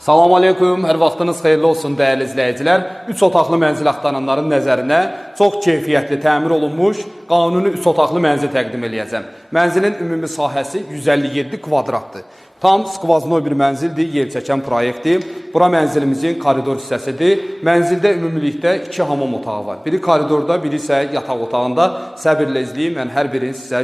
Salam aleykum, hər vaxtınız xeyirli olsun dəyərli izləyicilər. 3 otaqlı mənzil axtaranların nəzərinə çox keyfiyyətli təmir olunmuş qanuni 3 otaqlı mənzil təqdim eləyəcəm. Mənzilin ümumi sahəsi 157 kvadratdır. Tam skvaznoy bir mənzildir, yer çəkən proyektdir. Bura mənzilimizin koridor hissəsidir. Mənzildə ümumilikdə 2 hamam otağı var. Biri koridorda, biri isə yataq otağında. Səbirlə izləyin, mən hər birini sizə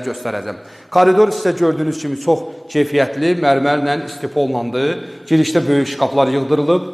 göstərəcəm. Koridor isə gördüyünüz kimi çox keyfiyyətli, mərmərlə istif olunandır. Girişdə böyük şkaflar yığdırılıb.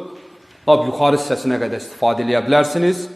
Lab yuxarı hissəsinə qədər istifadə edə bilərsiniz.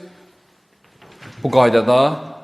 Bu qaydada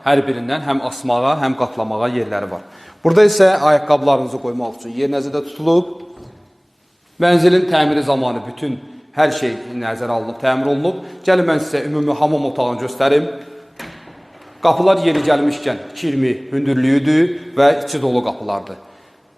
hər birindən həm asmağa, həm qatlamağa yerləri var. Burada isə ayaqqabılarınızı qoymaq üçün yer nəzərdə tutulub. Mənzilin təmiri zamanı bütün hər şey nəzərə alınıb, təmir olunub. Gəlin mən sizə ümumi hamam otağını göstərim. Qapılar yeri gəlmişkən 220 hündürlüyüdür və içi dolu qapılardır.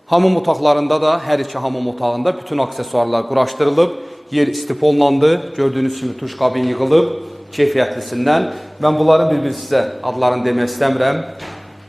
Hamam otaqlarında da hər iki hamam otağında bütün aksesuarlar quraşdırılıb, yer istif olunandı. Gördüyünüz kimi tuş kabin yığılıb, keyfiyyətlisindən. Mən bunların bir-bir sizə adlarını demək istəmirəm.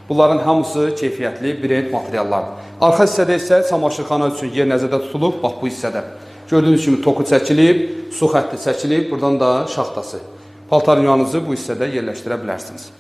Bunların hamısı keyfiyyətli brend materiallardır. Arxa hissədə isə çamaşırxana üçün yer nəzərdə tutulub, bax bu hissədə. Gördüyünüz kimi toku çəkilib, su xətti çəkilib, buradan da şaxtası. Paltar yuvanızı bu hissədə yerləşdirə bilərsiniz.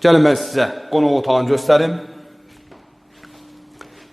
Gəlin mən sizə qonaq otağını göstərim.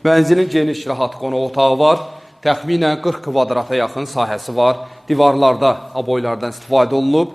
Mənzilin geniş, rahat qonaq otağı var. Təxminən 40 kvadrata yaxın sahəsi var. Divarlarda aboylardan istifadə olunub.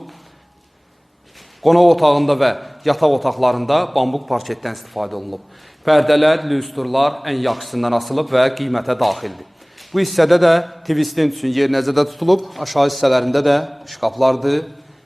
Qonaq otağında və yataq otaqlarında bambuq parketdən istifadə olunub. Pərdələr, lüstrlar ən yaxşısından asılıb və qiymətə daxildir. Bu hissədə də tvistin üçün yer nəzərdə tutulub. Aşağı hissələrində də şkaflardır.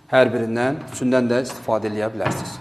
Hər birindən, üçündən də istifadə edə bilərsiniz.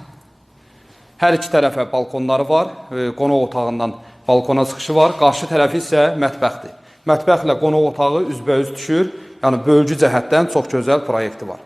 Hər iki tərəfə balkonları var. E, Qonaq otağından balkona çıxışı var. Qarşı tərəfi isə mətbəxdir. Mətbəxlə qonaq otağı üzbəüz düşür. Yəni bölgü cəhətdən çox gözəl proyekti var.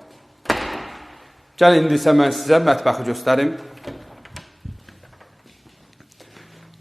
Gəlin indi isə mən sizə mətbəxi göstərim.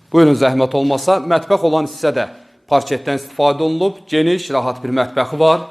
Buyurun zəhmət olmasa, mətbəx olan hissədə parketdən istifadə olunub, geniş, rahat bir mətbəxi var.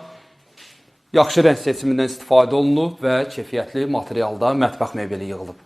Yaxşı rəng seçimindən istifadə olunub və keyfiyyətli materialda mətbəx mebeli yığılıb.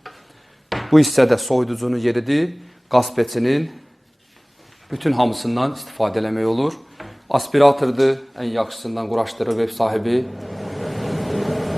Bu hissədə soyuducunun yeridir, qaz peçinin bütün hamısından istifadə eləmək olur. Aspiratordur, ən yaxşısından quraşdırır ev sahibi.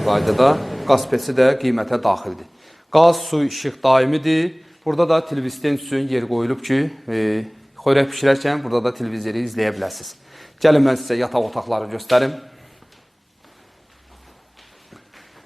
Qaydada qaz peçi də qiymətə daxildir. Qaz, su, işıq daimidir. Burada da televizyon üçün yer qoyulub ki, e, xörək bişirərkən burada da televizori izləyə bilərsiniz. Gəlin mən sizə yataq otaqları göstərim.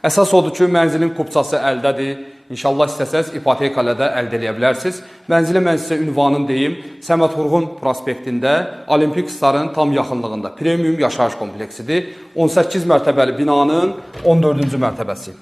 Əsas odur ki, mənzilin kupçası əldədir. İnşallah istəsəz ipotekalə də əldə edə bilərsiniz. Mənzili mən sizə ünvanını deyim. Səməd Vurğun prospektində Olimpik Starın tam yaxınlığında premium yaşayış kompleksidir. 18 mərtəbəli binanın 14-cü mərtəbəsi.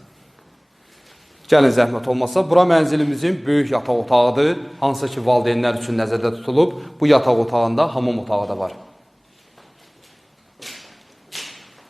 Gəlin zəhmət olmasa, bura mənzilimizin böyük yataq otağıdır. Hansı ki, valideynlər üçün nəzərdə tutulub. Bu yataq otağında hamam otağı da var.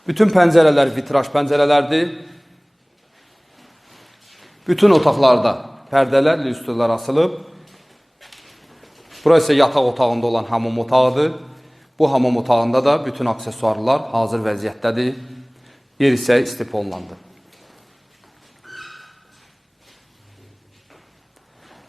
Bütün pəncərələr vitraj pəncərələrdir. Bütün otaqlarda pərdələr, lüstrlər asılıb. Bura isə yataq otağında olan hamam otağıdır. Bu hamam otağında da bütün aksesuarlar hazır vəziyyətdədir. Yer isə istif olunandır.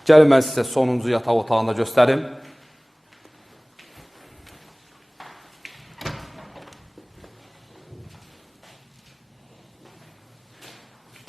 Gəlin mən sizə sonuncu yataq otağında göstərim.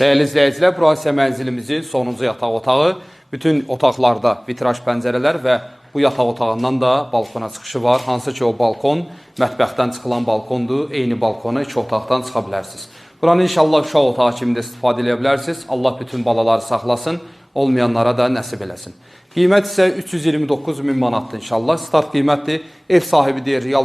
Dəyərli izləyicilər, bura isə mənzilimizin sonuncu yataq otağı. Bütün otaqlarda vitraj pəncərələr və bu yataq otağından da balkona çıxışı var. Hansı ki, o balkon mətbəxdən çıxılan balkondur. Eyni balkona iki otaqdan çıxa bilərsiniz. Buranı inşallah uşaq otağı kimi də istifadə edə bilərsiniz. Allah bütün balaları saxlasın, olmayanlara da nəsib eləsin. Qiymət isə 329 min manatdır inşallah. Start qiymətdir. Ev sahibi deyir, real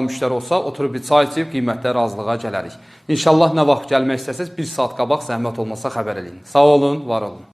müştəri olsa, oturub bir çay içib qiymətdə razılığa gələrik. İnşallah nə vaxt gəlmək istəsəz, bir saat qabaq zəhmət olmasa xəbər eləyin. Sağ olun, var olun.